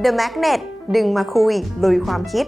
The Magnet ดึงมาคุย ลุยความคิด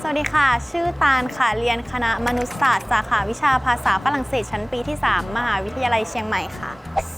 สวัสดีค่ะ ชื่อตาลค่ะ เรียนคณะมนุษยศาสตร์สาขาวิชาภาษาฝรั่งเศสชั้นปีที่ 3 มหาวิทยาลัยเชียงใหม่ค่ะ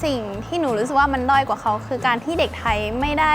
สิ่งที่หนูรู้สึกว่ามันด้อยกว่าเขา คือการที่เด็กไทยไม่ได้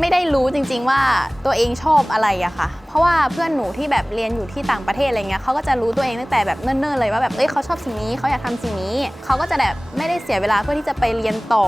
ไม่ได้รู้จริง ๆ ว่าตัวเองชอบอะไรอะค่ะ เพราะว่าเพื่อนหนูที่แบบเรียนอยู่ที่ต่างประเทศอะไรเงี้ยเขาก็จะรู้ตัวเองตั้งแต่แบบเนิ่นๆเลยว่าแบบเอ้ยเขาชอบสิ่งนี้เขาอยากทำสิ่งนี้ เขาก็จะแบบไม่ได้เสียเวลาเพื่อที่จะไปเรียนต่อ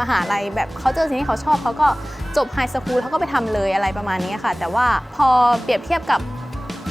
มหาลัยแบบเขาเจอสิ่งที่เขาชอบเขาก็จบไฮสคูลเขาก็ไปทำเลยอะไรประมาณนี้ค่ะ แต่ว่าพอเปรียบเทียบกับ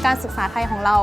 การศึกษาไทยของเรา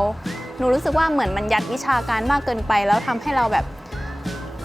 หนูรู้สึกว่าเหมือนมันยัดวิชาการมากเกินไป แล้วทำให้เราแบบ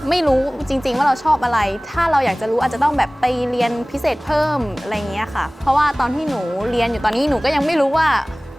ไม่รู้จริง ๆ ว่าเราชอบอะไร ถ้าเราอยากจะรู้อาจจะต้องแบบไปเรียนพิเศษเพิ่มอะไรอย่างเงี้ยค่ะ เพราะว่าตอนที่หนูเรียนอยู่ตอนนี้หนูก็ยังไม่รู้ว่า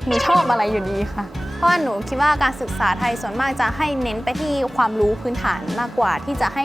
หนูชอบอะไรอยู่ดีค่ะ เพราะว่าหนูคิดว่าการศึกษาไทยส่วนมากจะให้เน้นไปที่ความรู้พื้นฐานมากกว่าที่จะให้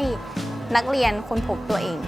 นักเรียนค้นพบตัวเอง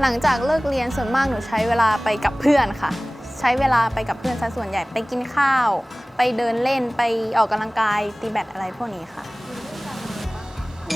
หลังจากเลิกเรียนส่วนมากหนูใช้เวลาไปกับเพื่อนค่ะ ใช้เวลาไปกับเพื่อนซะส่วนใหญ่ไปกินข้าว ไปเดินเล่นไปออกกำลังกายตีแบดอะไรพวกนี้ค่ะ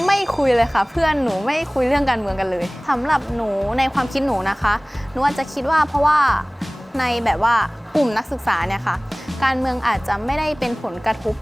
ไม่คุยเลยค่ะ เพื่อนหนูไม่คุยเรื่องการเมืองกันเลยสำหรับหนูในความคิดหนูนะคะหนูอาจจะคิดว่าเพราะว่าในแบบว่ากลุ่มนักศึกษาเนี่ยค่ะการเมืองอาจจะไม่ได้เป็นผลกระทบ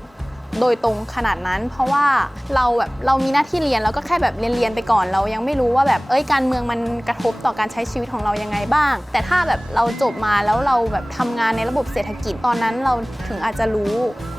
โดยตรงขนาดนั้น เพราะว่าเราแบบเรามีหน้าที่เรียนเราก็แค่แบบเรียนเรียนไปก่อนเรายังไม่รู้ว่าแบบเอ้ยการเมืองมันกระทบต่อการใช้ชีวิตของเรายังไงบ้าง แต่ถ้าแบบเราจบมาแล้วเราแบบทำงานในระบบเศรษฐกิจตอนนั้นเราถึงอาจจะรู้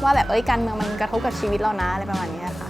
ว่าแบบเอ้ยการเมืองมันกระทบกับชีวิตเรานะอะไรประมาณนี้ค่ะ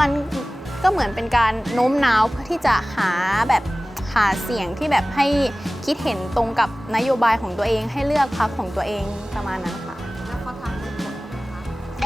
มันก็เหมือนเป็นการโน้มน้าวเพื่อที่จะหาแบบหาเสียงที่แบบให้ คิดเห็นตรงกับนโยบายของตัวเองให้เลือกพรรคของตัวเองประมาณนั้นค่ะ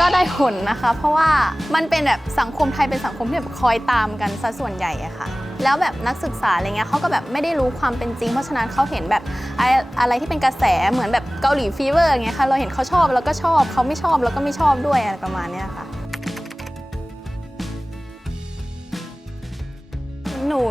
ก็ได้ผลนะคะ เพราะว่ามันเป็นแบบสังคมไทยเป็นสังคมที่แบบคอยตามกันซะส่วนใหญ่อะค่ะ แล้วแบบนักศึกษาอะไรเงี้ยเขาก็แบบไม่ได้รู้ความเป็นจริง เพราะฉะนั้นเขาเห็นแบบอะไรอะไรที่เป็นกระแสเหมือนแบบเกาหลีฟีเวอร์เงี้ยค่ะเราเห็นเขาชอบแล้วก็ชอบเขาไม่ชอบแล้วก็ไม่ชอบด้วยอะไรประมาณเนี้ยค่ะ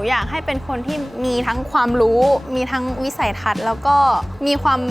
อยากให้เป็นคนที่มีทั้งความรู้ มีทั้งวิสัยทัศน์ แล้วก็มีความ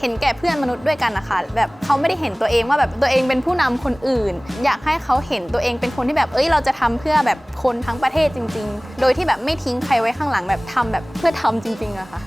เห็นแก่เพื่อนมนุษย์ด้วยกันนะคะแบบเขาไม่ได้เห็นตัวเองว่าแบบตัวเองเป็นผู้นำคนอื่น อยากให้เขาเห็นตัวเองเป็นคนที่แบบเอ้ยเราจะทำเพื่อแบบคนทั้งประเทศจริง ๆ โดยที่แบบไม่ทิ้งใครไว้ข้างหลังแบบทำแบบเพื่อทำจริงๆอะค่ะ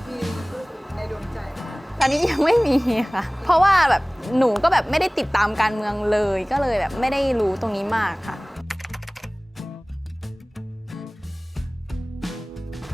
ตอนนี้ยังไม่มีค่ะ เพราะว่าแบบหนูก็แบบไม่ได้ติดตามการเมืองเลย ก็เลยแบบไม่ได้รู้ตรงนี้มากค่ะ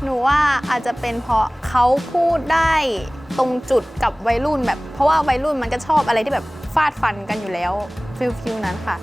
หนูว่าอาจจะเป็นเพราะเขาพูดได้ตรงจุดกับวัยรุ่นแบบ เพราะว่าวัยรุ่นมันก็ชอบอะไรที่แบบฟาดฟันกันอยู่แล้วฟิลฟิลนั้นค่ะ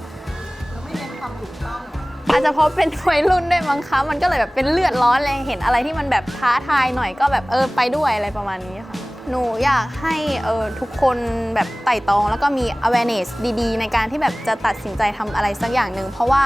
อาจจะเพราะเป็นวัยรุ่นด้วยมั้งคะ มันก็เลยแบบเป็นเลือดร้อนเลยเห็นอะไรที่มันแบบท้าทายหน่อยก็แบบเออไปด้วยอะไรประมาณนี้ค่ะ หนูอยากให้เออทุกคนแบบไต่ตอง แล้วก็มี awareness ดีๆ ในการที่แบบจะตัดสินใจทำอะไรสักอย่างหนึ่งเพราะว่า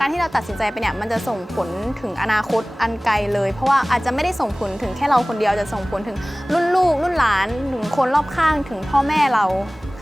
การที่เราตัดสินใจไปเนี่ยมันจะส่งผลถึงอนาคตอันไกลเลย เพราะว่าอาจจะไม่ได้ส่งผลถึงแค่เราคนเดียวจะส่งผลถึงรุ่นลูก รุ่นหลานถึงคนรอบข้างถึงพ่อแม่เรา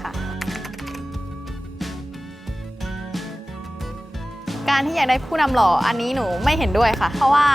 ค่ะการที่อยากได้ผู้นำหล่ออันนี้หนูไม่เห็นด้วยค่ะ เพราะว่า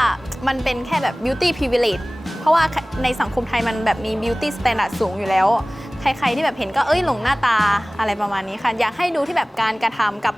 มันเป็นแค่แบบ beauty privilege เพราะว่าในสังคมไทยมันแบบมี beauty standard สูงอยู่แล้ว ใครๆที่แบบเห็นก็เอ้ยหลงหน้าตาอะไรประมาณนี้ค่ะ อยากให้ดูที่แบบการกระทำกับ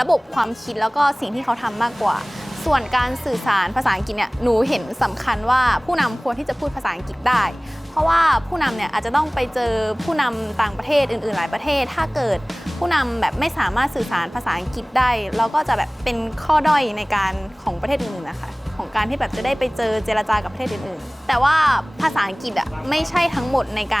ระบบความคิดแล้วก็สิ่งที่เขาทำมากกว่า ส่วนการสื่อสารภาษาอังกฤษเนี่ยหนูเห็นสำคัญว่าผู้นำควรที่จะพูดภาษาอังกฤษได้ เพราะว่าผู้นำเนี่ยอาจจะต้องไปเจอผู้นำต่างประเทศอื่น ๆ หลายประเทศ ถ้าเกิดผู้นำแบบไม่สามารถสื่อสารภาษาอังกฤษได้เราก็จะแบบเป็นข้อด้อยในการของประเทศอื่นๆนะคะของการที่แบบจะได้ไปเจอเจรจากับประเทศอื่นๆ แต่ว่าภาษาอังกฤษอะไม่ใช่ทั้งหมดในกา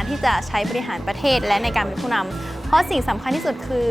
รที่จะใช้บริหารประเทศและในการเป็นผู้นำเพ ราะสิ่งสำคัญที่สุดคือ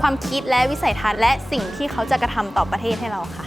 ความคิดและวิสัยทัศน์และสิ่งที่เขาจะกระทำต่อประเทศให้เราค่ะ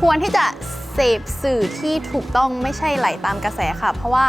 ควรที่จะเสพสื่อที่ถูกต้องไม่ใช่ไหลตามกระแสค่ะ เพราะว่า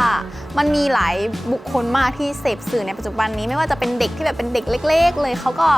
มันมีหลายบุคคลมากที่เสพสื่อในปัจจุบันนี้ไม่ว่าจะเป็นเด็กที่แบบเป็นเด็กเล็ก ๆ เลยเขาก็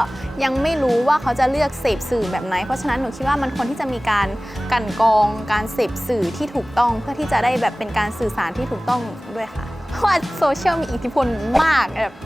ยังไม่รู้ว่าเขาจะเลือกเสพสื่อแบบไหน เพราะฉะนั้นหนูคิดว่ามันควรที่จะมีการกันกรองการเสพสื่อที่ถูกต้อง เพื่อที่จะได้แบบเป็นการสื่อสารที่ถูกต้องด้วยค่ะ เพราะว่าโซเชียลมีอิทธิพลมากแบบ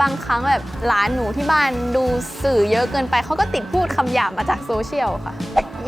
บางครั้งแบบหลานหนูที่บ้านดูสื่อเยอะเกินไปเขาก็ติดพูดคำหยาบมาจากโซเชียลค่ะ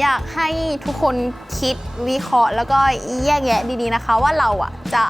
อยากให้ทุกคนคิดวิเคราะห์ แล้วก็แยกแยะดีๆนะคะ ว่าเราอะจะ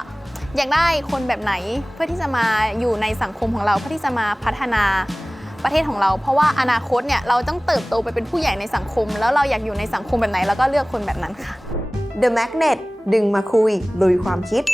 อยากได้คนแบบไหนเพื่อที่จะมาอยู่ในสังคมของเราเพื่อที่จะมาพัฒนาประเทศของเรา เพราะว่าอนาคตเนี่ยเราต้องเติบโตไปเป็นผู้ใหญ่ในสังคม แล้วเราอยากอยู่ในสังคมแบบไหนเราก็เลือกคนแบบนั้นค่ะ The Magnet ดึงมาคุยลุยความคิด